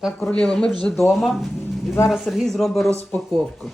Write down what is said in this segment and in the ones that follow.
Так, королева, ми вже вдома. І зараз Сергій зробить розпаковку.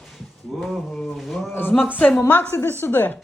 З Максимом. Макс, іди сюди.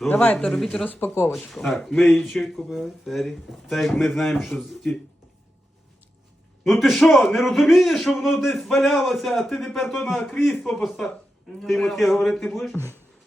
Давайте, робіть розпаковочку. Так, ми чуть купили, Фері. Так як ми знаємо, що з ті. Ну ти що, не розумієш, що воно десь валялося, а ти тепер то на крісло постав. Ти йому таке говорити не будеш?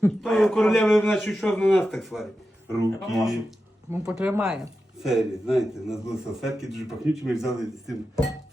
То королева, значить, що на нас так сварить? Руки. Ну, потримає. Фері, знаєте, у нас були салфетки дуже пахнючі, ми взяли з цим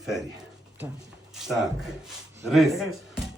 фері. Так. Так, рис.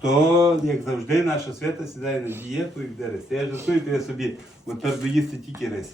То, як завжди, наша свята сідає на дієту і йде рис. Я жартую, то я собі от тепер доїсти тільки рис.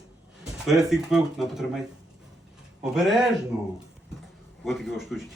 То я собі купив, на потримай. Обережно. Ось такі ось штучки.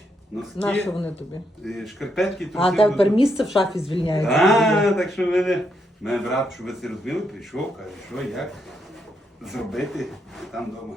На що вони тобі? е, шкарпетки, А, труси. тепер місце в шафі звільняється. А, так що мене, мене брат, щоб ви це розуміли, прийшов, каже, що як зробити там вдома.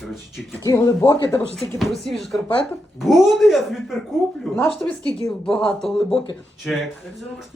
Коротше, чики. Такі глибокі, тебе що тільки трусів і шкарпеток? Буде, я собі тепер куплю. Наш тобі скільки багато глибоких? Чек.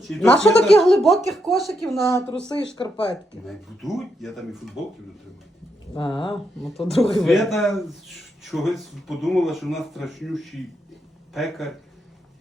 Чи то На що свята- таких глибоких кошиків на труси і шкарпетки? Не будуть, я там і футболки не тримаю. А, ну то другий вид. Свята чогось подумала, що в нас страшнющий пекар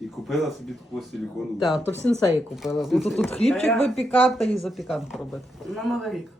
і купила собі таку силіконову. Так, то в сенсеї купили. Ну, тут, тут хлібчик випікати і запіканку робити. На Новий рік.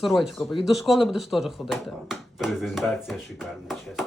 Сорочку. І до школи будеш теж ходити. Презентація шикарна, чесно.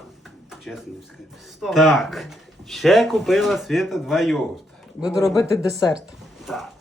Чесно не скажу. Так, ще купила Свята два йогурта. Буду робити десерт. Так.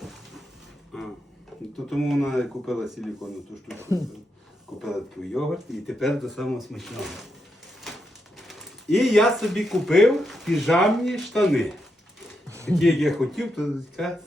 А, то тому вона купила силікону ту штучку. Купила такий йогурт і тепер до самого смачного. І я собі купив піжамні штани. Такі, як я хотів, то така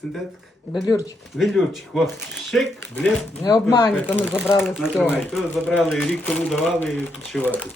синтетика. Белюрчик. Велюрчик, о, шик, блєд. Не обманюй, то ми забрали з цього. Натримай, то забрали, рік тому давали підшивати.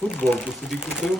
Футболку собі купив.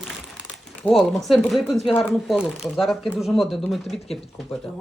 Поло. Максим, подивись, він собі гарну поло купив. Зараз таке дуже модне. Думаю, тобі таке підкупити.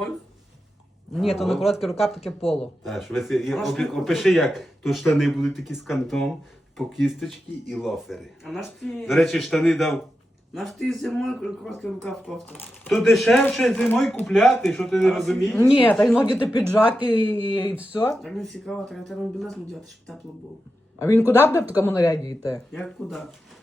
Ні, то на короткі рукав таке поло. Так, що ви і опи- опиши, як то штани будуть такі з кантом, по кісточки і лофери. А наш ти... До речі, штани дав. Наш ти зимою короткий рукав кофта. То дешевше зимою купляти, що ти не розумієш? Ні, та й ноги ти піджаки і, і все. Так не цікаво, треба термобілизну діяти, щоб тепло було. А він куди буде в такому наряді йти? Як куди?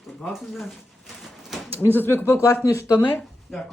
То 20 день? Він за собі купив класні штани. Як?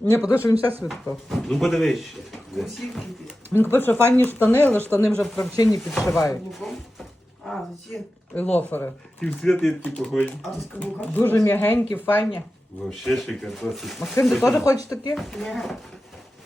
Ні, подивись, що він все собі купив. Ну подивись ще. Кіти. Він купив ще файні штани, але штани вже в кравчині підшивають. Каблуком? А, за ці. І лофери. І в світі такі погодні. А то з каблуком? Дуже м'ягенькі, файні. Вообще шикар, досить. Максим, ти теж хочеш такі? Ні.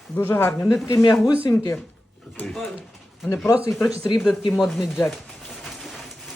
Дуже гарні. Вони такі м'ягусінькі. Вони просто і тричі срібний такий модний джек.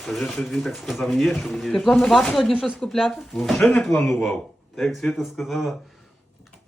Скажи, що він так сказав ні, що Ти планував сьогодні щось купляти? взагалі не планував. Так як Свята сказала,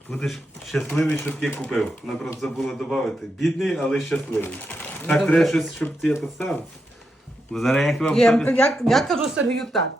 будеш щасливий, що таке купив. Вона просто забула додати. Бідний, але щасливий. Так Добре. треба щось, щоб ти це сам. Бо зараз як вам Я, я, я кажу Сергію так.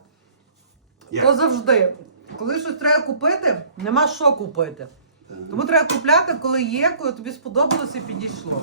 Як? То завжди. Коли щось треба купити, нема що купити. Тому треба купляти, коли є, коли тобі сподобалося і підійшло.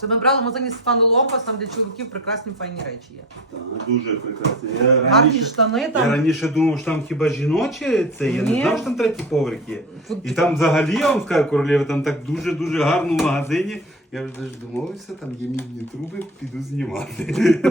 Це ми брали в магазині Стефана Ломпас, там для чоловіків прекрасні файні речі є. Так, дуже прекрасно. Я Гарні раніше, штани я там. раніше думав, що там хіба жіночі це, я Ні. не знав, що там третій поверх є. Фут- І там взагалі, я вам скажу, королева, там так дуже-дуже гарно в магазині. Я вже навіть домовився, там є мідні труби, піду знімати.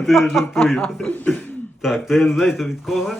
То я жартую. Так, то я не знаю, то від кого?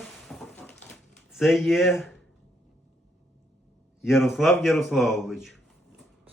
Це є Ярослав Ярославович.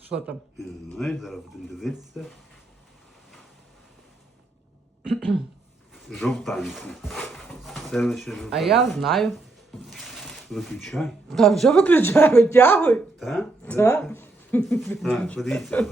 Що там? Не знаю, зараз будемо дивитися. Жовтанці. Селище Жовтанці. А я знаю. Виключай. Там що виключай, витягуй. Так? Так. Так, подивіться.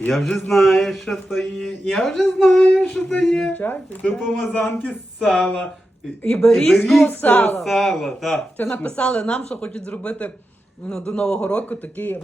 Я вже знаю, що то є. Я вже знаю, що то є. Це помазанки з сала. Іберійського сала. сала, так. Це написали нам, що хочуть зробити ну, до Нового року такий. м,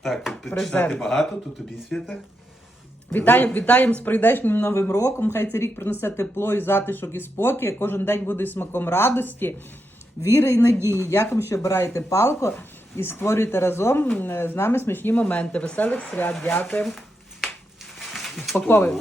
Так, тут Презент. багато, то тобі свята. Вітаємо, вітаємо з прийдешнім новим роком. Хай цей рік принесе тепло і затишок і спокій. Кожен день буде смаком радості, віри і надії. Дякую, що обираєте палку і створюєте разом е, з нами смачні моменти. Веселих свят. Дякуємо. Спаковуємо.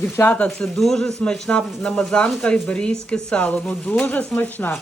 Дівчата, це дуже смачна намазанка іберійське сало. Ну дуже смачна.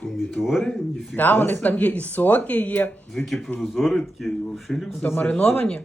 Помідори? Ніфіга. Так, у них там є і соки, є. Такі прозорі, такі вовши люкси. То мариновані.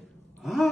А,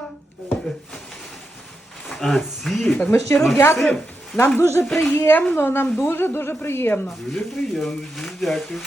а сіль. Так ми щиро Максим, дякуємо. Нам дуже приємно, нам дуже-дуже приємно. Дуже приємно, дуже дякую.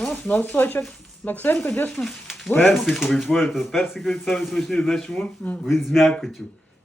Ну, знов сочок. Максим, звісно. Персиковий, боже, то персиковий саме смачний, знаєш чому? Він з м'якотю.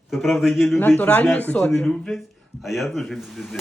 То правда є люди, які з м'якоті соки. не люблять, а я дуже люблю.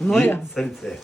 Ну, І я. сальце.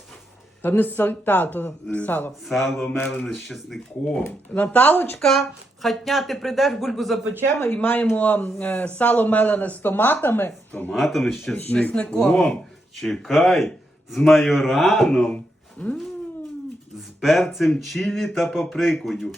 То не сал... та, то Е, сало. Сало мелене з чесником. Наталочка, хатня, ти прийдеш, бульбу запечемо і маємо е, сало мелене з томатами. З томатами, з чесником. чесником. Чекай, з майораном, М. з перцем чилі та паприкою.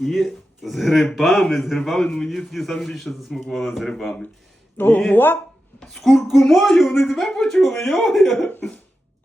І з грибами. З грибами ну, мені тоді саме більше засмакувало з грибами. І з куркумою, вони тебе почули, йо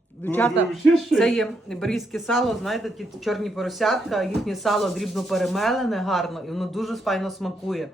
Дівчата, Ну, це є іберійське сало, знаєте, ті чорні поросятка, їхнє сало дрібно перемелене гарно, і воно дуже файно смакує.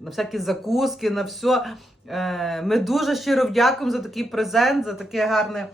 На всякі закуски, на все. Ми дуже щиро вдякуємо за такий презент, за таке гарне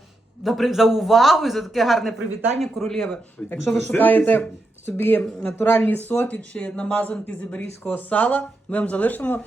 за за увагу і за таке гарне привітання королєви. Якщо ви шукаєте собі натуральні соки чи намазанки з іберійського сала, ми вам залишимо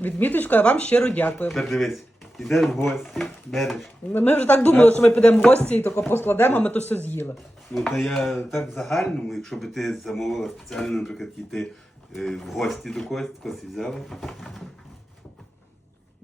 відміточку, а вам щиро дякую. Тепер дивись, йдеш в гості, береш. Ми вже так думали, що ми підемо в гості і тако поскладемо, а ми то все з'їли. Ну та я так в загальному, якщо би ти замовила спеціально, наприклад, йти е, в гості до когось, когось взяла.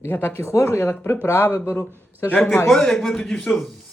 Я так і ходжу, я так приправи беру. Все, Як що ти маю. ходиш, як ми тоді все з-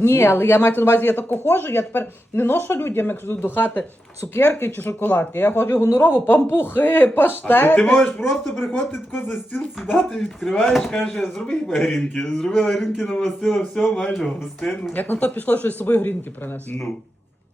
Ні, але я маю на увазі, я тако ходжу, я тепер не ношу людям, йду до хати, цукерки чи шоколадки. Я ходжу гонорово, пампухи, А ти, ти можеш просто приходити тако за стіл, сідати, відкриваєш, кажеш, зроби грінки. Зробила грінки, намастила, все, майже гостину. Як на то пішло, що з собою грінки принесли. Ну,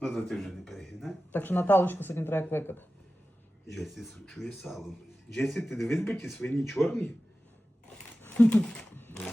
ну то ти вже не перегинай. Так що Наталочку сьогодні треба викликати. Джесі чує сало. Джесі, ти дивись, бо ті свині чорні. Ну,